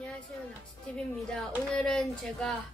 안녕하세요 낚시TV입니다. 오늘은 제가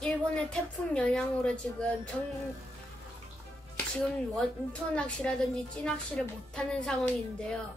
일본의 태풍 영향으로 지금 정 지금 원투 낚시라든지 찌낚시를 못하는 상황인데요.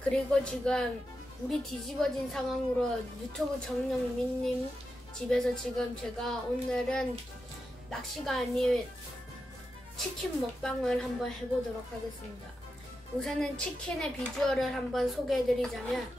그리고 지금 물이 뒤집어진 상황으로 유튜브 정영민님 집에서 지금 제가 오늘은 낚시가 아닌 치킨 먹방을 한번 해보도록 하겠습니다. 우선은 치킨의 비주얼을 한번 소개해드리자면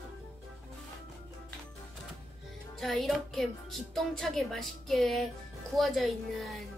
자 이렇게 기똥차게 맛있게 구워져 있는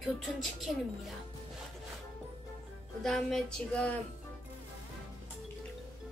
교촌 치킨입니다. 그 다음에 지금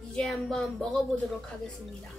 이제 한번 먹어보도록 하겠습니다.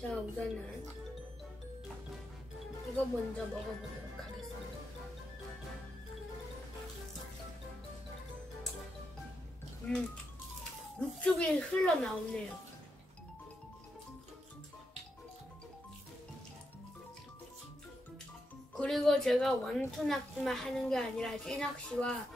자 우선은 이거 먼저 먹어보도록 하겠습니다. 음, 육즙이 흘러나오네요. 그리고 제가 원투 낚시만 하는 게 아니라 찌낚시와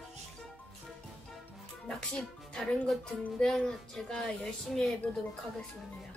낚시 다른 것 등등 제가 열심히 해보도록 하겠습니다.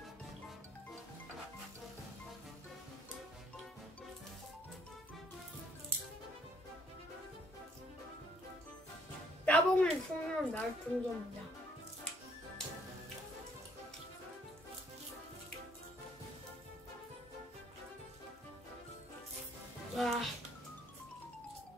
따봉을 손으로 나올 정도입니다. 와,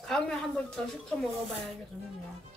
다음에 한 번 더 시켜 먹어봐야겠네요.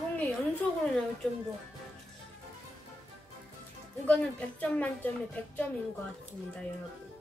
따봉이 연속으로 나올 정도. 이거는 100점 만점에 100점인 것 같습니다, 여러분.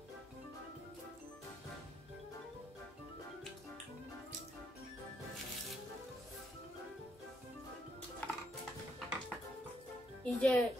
이제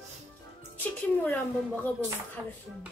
치킨물을 한번 먹어보도록 하겠습니다.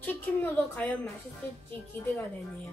치킨물도 과연 맛있을지 기대가 되네요.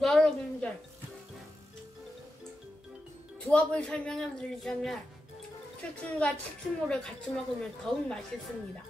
여러분들 조합을 설명해 드리자면 치킨과 치킨물을 같이 먹으면 더욱 맛있습니다.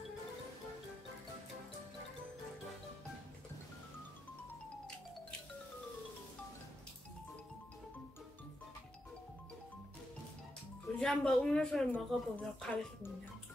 이제 한번 음료수를 먹어보도록 하겠습니다.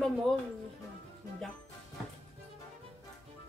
한번 먹어보겠습니다.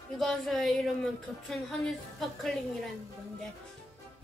이것의 이름은 교촌 허니 스파클링이라는 건데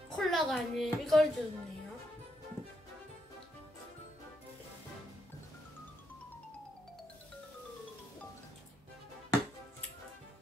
콜라가 아닌 이걸 주네요.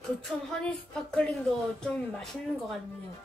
교촌 허니 스파클링도 좀 맛있는 것 같네요.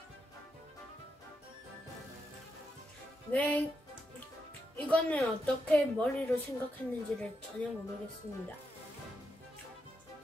왜 이거는 어떻게 머리로 생각했는지를 전혀 모르겠습니다.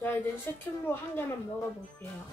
자 이제 치킨볼 한 개만 먹어볼게요.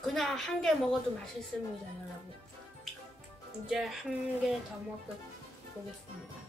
그냥 한 개 먹어도 맛있습니다, 여러분. 이제 한 개 더 먹어보겠습니다.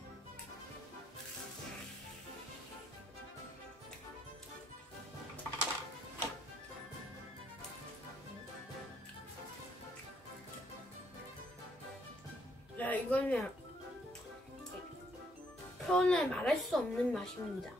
표현을 말할 수 없는 맛입니다.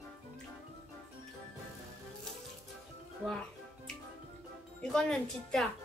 와, 이거는 진짜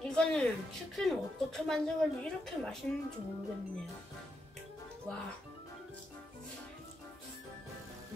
이거는 치킨을 어떻게 건지 이렇게 맛있는지 모르겠네요. 와,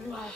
와.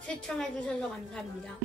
시청해주셔서 감사합니다.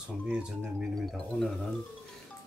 송비 전현민입니다. 오늘은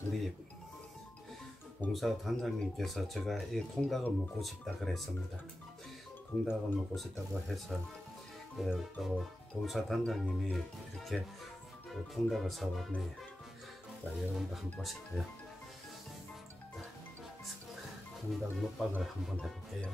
우리 봉사 단장님께서 제가 이 통닭을 먹고 싶다 그랬습니다. 통닭을 먹고 싶다고 해서 그, 또 봉사 단장님이 이렇게 또 통닭을 사왔네요. 자, 여러분도 한번 보실게요. 자, 통닭 먹방을 한번 해볼게요.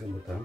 지금부터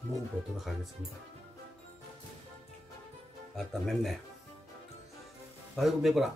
먹어보도록 하겠습니다. 아따 맵네. 아이고 매워라.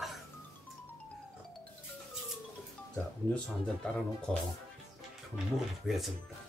자, 음료수 한 잔 따라 놓고 먹어보겠습니다.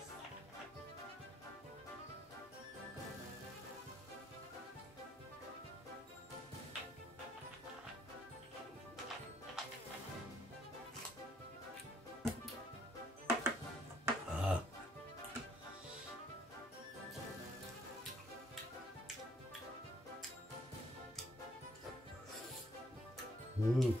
음.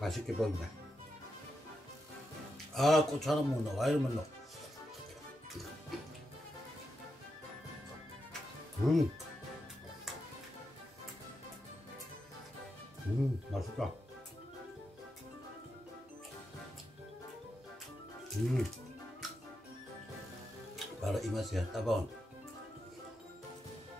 맛있게 보인다. 아, 고추 하나 먹노. 와 이러면. 음,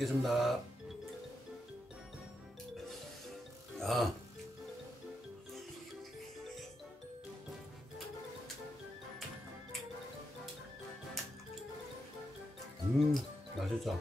먹겠습니다. 아. 음, 맛있죠?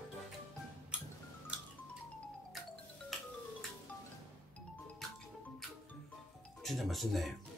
진짜 맛있네.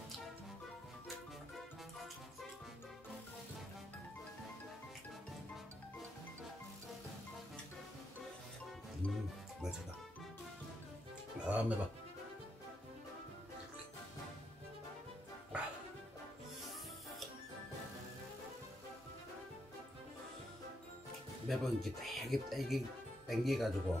되게 땡기, 땡기가지고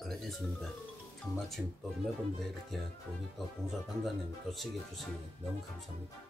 그래 있습니다. 마침 또 매번도 이렇게 또 우리 또 봉사 단장님 또 시계 주시니 너무 감사합니다.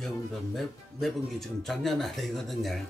여러분들 매, 매번 게 지금 작년 아니거든요.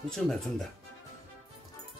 무슨 해준다.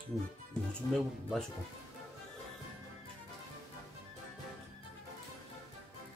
음, 무슨 매운 맛이고.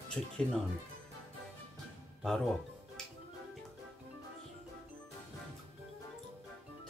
치킨은 바로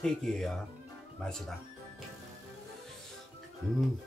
튀기야 맛이다. 음.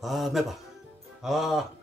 아, 매봐. 아.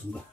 챙겨야겠습니다.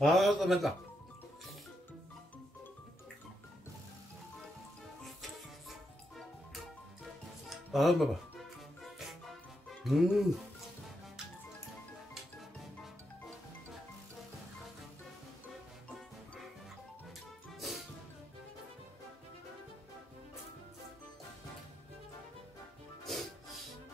아, 깜짝아. 아, 봐봐. 음.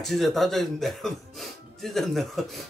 아, 진짜 다져있는데. 진짜 너무,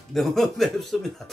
너무 맵습니다.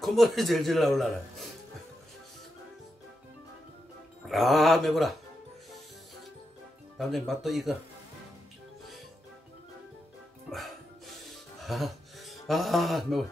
콧물이 질질 나올라라. 아, 매워라. 다음에 맛도 이거. 아, 아, 매워.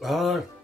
아,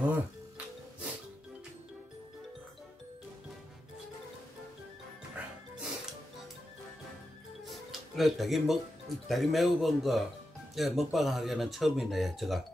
아. 그래, 되게 먹, 되게 매운 거, 예, 먹방 하기는 처음이네, 제가.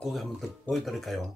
고기 한번 더 보여드릴까요?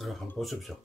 네, 한번 보십시오.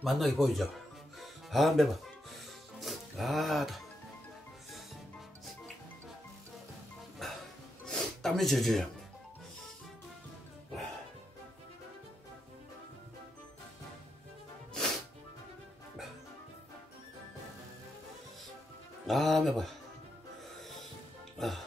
만나게 보이죠? 아, 매워. 아, 다- 땀이 질질. 아, 매워. 아,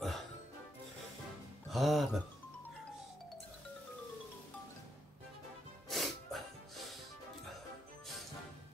아, 아 매워.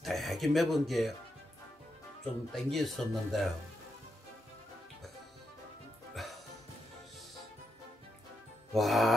되게 매운 게 좀 땡겼었는데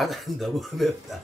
와 너무 맵다.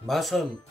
맛은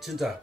진짜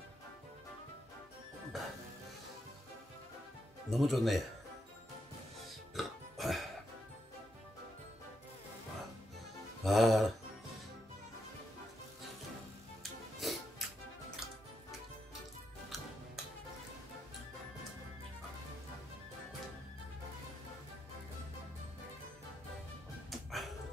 너무 좋네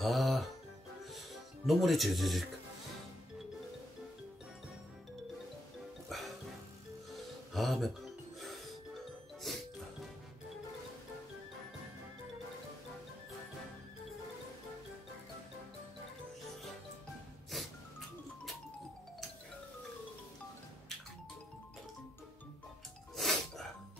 아 눈물이 질질질. 아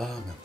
아,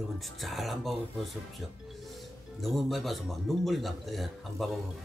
여러분 잘 한번 보십시오. 너무 봐서 막 눈물이 납니다. 예, 한번 봐보면.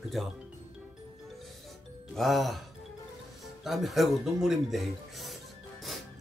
그죠? 아, 땀이 아니고 눈물입니다.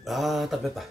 아, 땀 뺐다.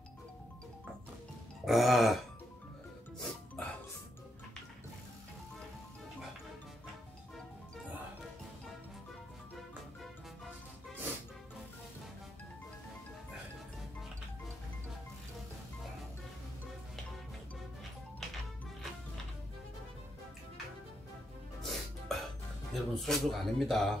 아닙니다.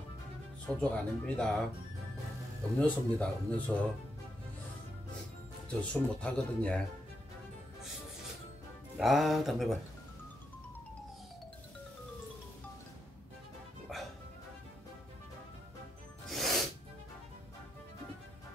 소주가 아닙니다. 음료수입니다. 음료수. 저 술 못하거든요. 아 담배 봐.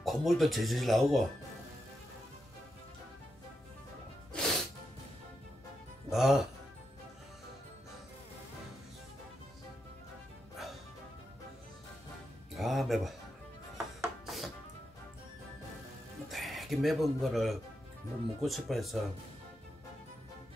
콧물도 질질 나오고. 되게 매운 거를 뭐 먹고 싶어 해서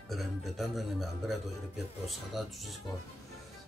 그랬는데 단장님이 안 그래도 이렇게 또 사다 주시고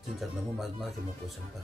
진짜 너무 맛있게 먹고 있습니다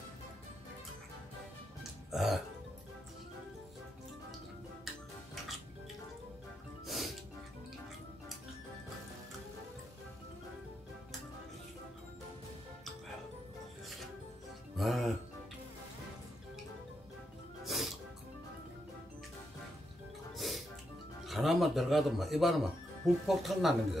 입안에 막 불폭탄 나는 거.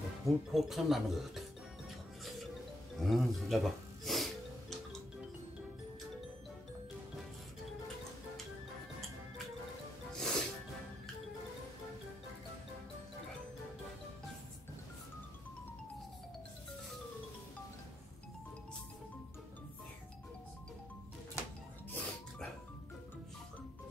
뭐 불폭탄 나는 것 같아. 음, 여봐.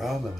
아, 매워.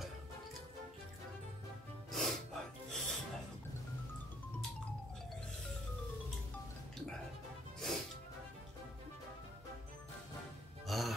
아.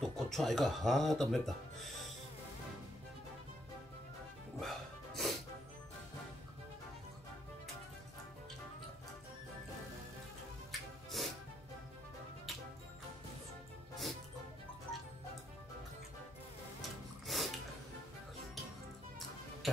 또 고추 아이가 아, 또 맵다.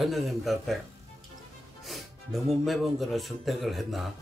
장로님한테 너무 매운 거를 선택을 했나?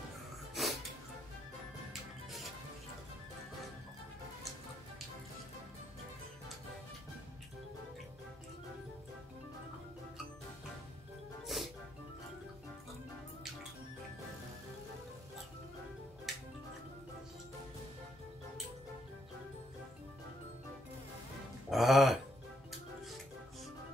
아,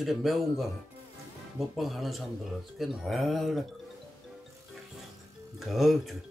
이래 매운 거 먹방 하는 사람들 어떻게 나야 그래. 그, 저, 따뜻하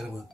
여러분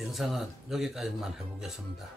영상은 여기까지만 해보겠습니다.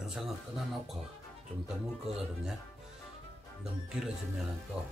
영상은 끊어놓고 좀더물 거거든요. 너무 길어지면 또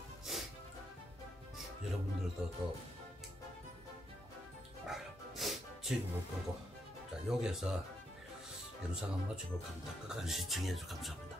여러분들도 또 지급을 거고. 자 여기에서 영상을 마치고 갑니다. 끝까지 시청해주셔서 감사합니다.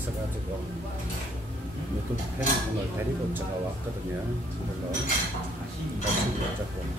있어가지고 유튜브 팬분을 데리고 제가 왔거든요. 물론 목소리가 조금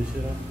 this shit up?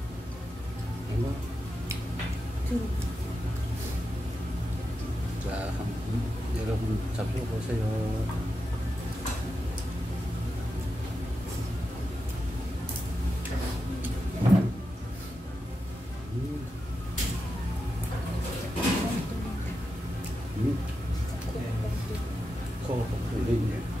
放松鼓励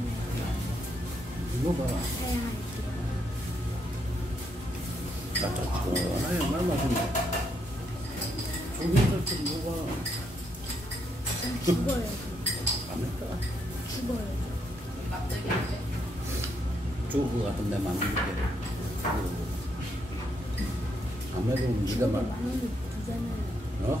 원을 주잖아요. 어?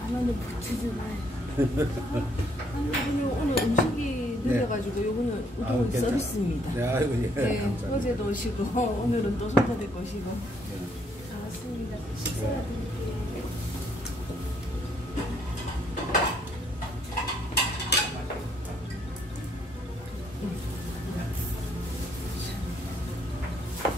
만 원을 못 주잖아요. 오늘 음식이 네. 늘려가지고 요거는 아유, 우동 괜찮아. 서비스입니다. 네, 아이고 예 네, 감사합니다 어제도 오시고 오늘은 또 손자들 오시고 예. 반갑습니다. 식사드릴게요.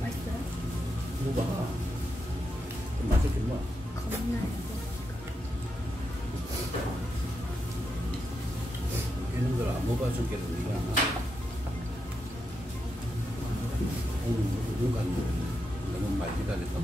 맛있어요? 먹어봐 좀 맛있긴 뭐 겁나요. 이런 걸안 게도 네가 오늘 누가 너무 많이 기다렸다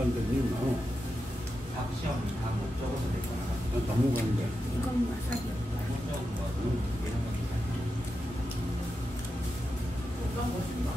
난 당무가는데 니 나. 다 시험 다못 적어서 될 거야. 난 당무가는데. 이건 와사비. 못 적은 거 이런 거 괜찮아. 어떤 거 싶다.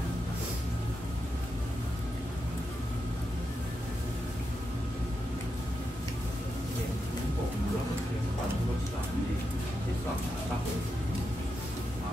이게 꼭 눌러서 그래서 맞는 것지도 않은데 실수 안 하고 아,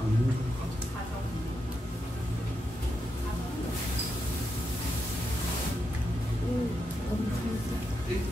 오, 엄청 짜. 뜻이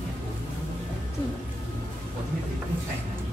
어떻게 되는 차이 나니?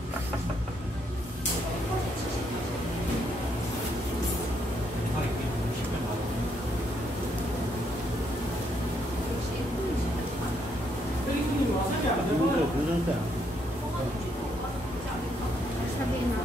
아, 이게 너무 쉽게 나오네. 근데 괜찮다. 와사비나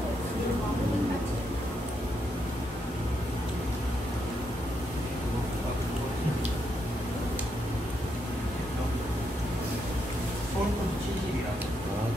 서울권 70이라고. 아,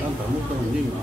난 당무가는 니 나.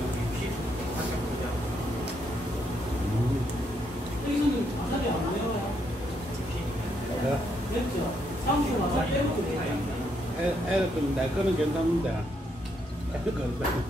여기 피 가격 보자. 음. 애, 애가 좀내 거는 괜찮은데. 애 거는.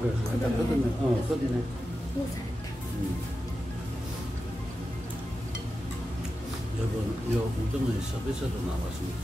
그래, 살짝 뜯으면, 어. 음. 여러분, 요 우동은 서비스로 나왔습니다.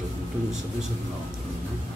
요 우동이 서비스로 나왔거든요.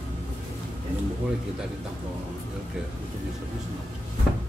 오래 기다리다고 이렇게 우동이 서비스 나왔습니다.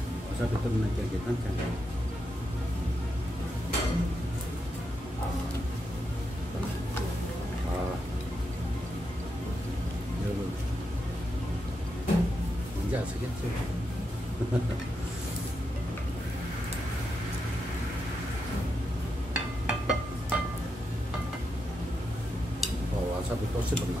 어, 와사비 또 씹었나?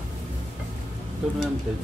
뜯으면 되지.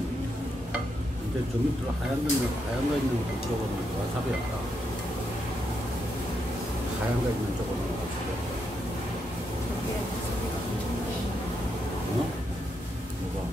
이제 저 밑으로 하얀 거, 있는- 하얀 거 있는 쪽은 와사비였다. 하얀 거 있는 쪽은 와사비였다. 어? 뭐가?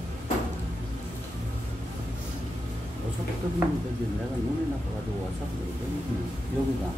뜯으면 되지. 내가 눈이 나빠가지고 와사비를 뜯으면 여기가.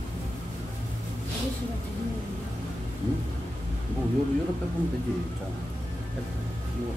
아저씨가 드리는 응? 뭐, 요러, 요러 빼면 되지. 자, 이거.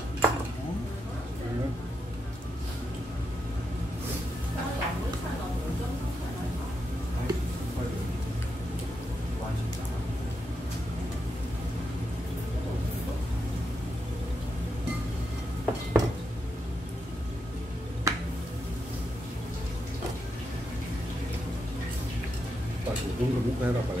빨리 우동 좀 먹고 해라 빨리.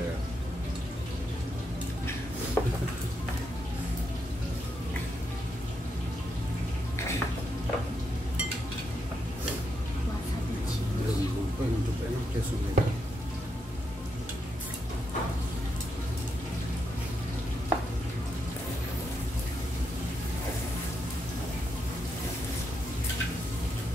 이런 물병은 좀 빼놓겠습니다.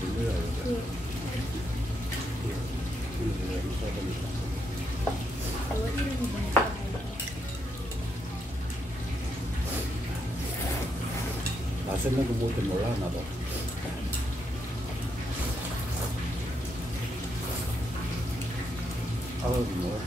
돌려야 돼. 이거 있어야 되니까. 맛있는 거줄 몰라 나도. 아우 뭐.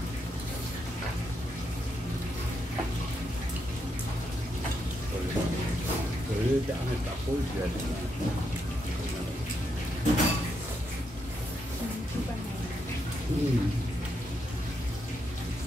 돌릴 때 안에 딱 보여줘야 돼. 음.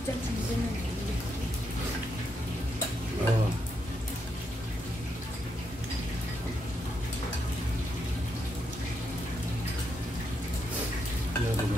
진짜 진짜는 어. 여러분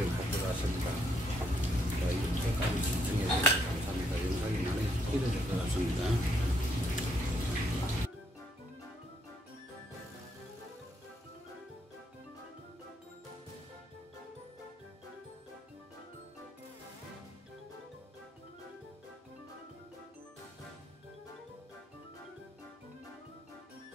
영상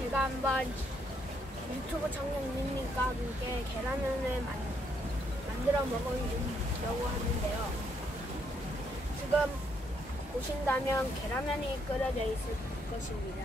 제가 한번 유튜브 청년님과 함께 계란면을 만, 만들어 먹으려고 하는데요. 지금 보신다면 계란면이 끓여져 있을 것입니다.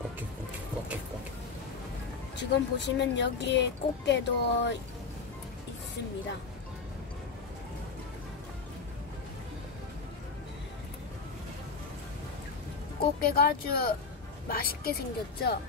꽃게, 꽃게, 꽃게, 꽃게. 지금 보시면 여기에 꽃게도 있습니다. 꽃게가 아주 맛있게 생겼죠?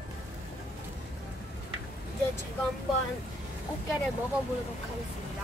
이제 제가 한번 꽃게를 먹어보도록 하겠습니다.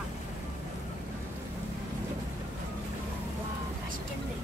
와, 맛있겠네.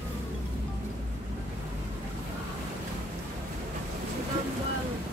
제가 한번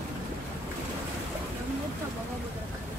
면부터 먹어보도록 하겠습니다.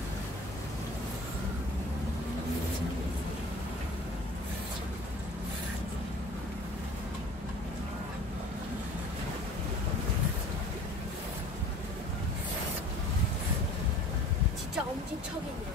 진짜 엄지척이네요.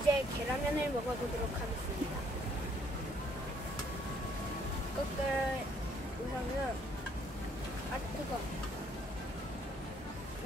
이제 계란면을 먹어보도록 하겠습니다. 끝을 우선은 아 뜨거.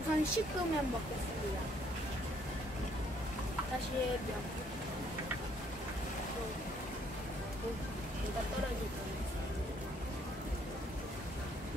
우선 식으면 먹겠습니다. 다시 면. 어, 어, 얘가 떨어질 뻔했어.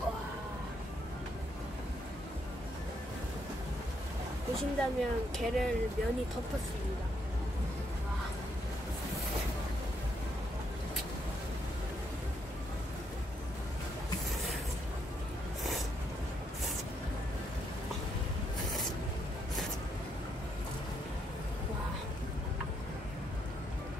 와. 보신다면 게를 면이 덮었습니다.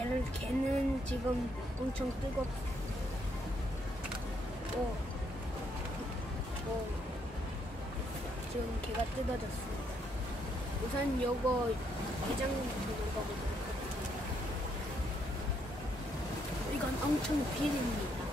걔는 걔는 지금 엄청 뜨겁. 어. 어. 지금 걔가 뜯어졌습니다. 우선 요거 게장부터 먹어보도록 하겠습니다. 이건 엄청 비립니다.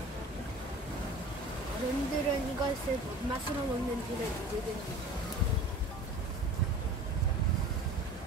어른들은 이것을 맛으로 먹는지를 모르겠네요.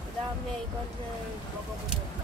그 다음에 이것을 먹어보도록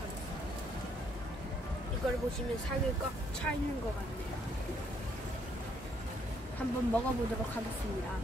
걸 보시면 살이 꽉 차 있는 것 같네요. 한번 먹어보도록 하겠습니다.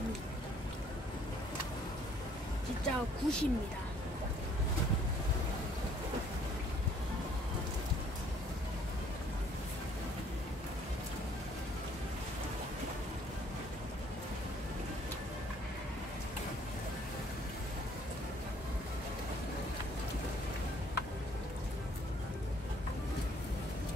음. 진짜 굿입니다.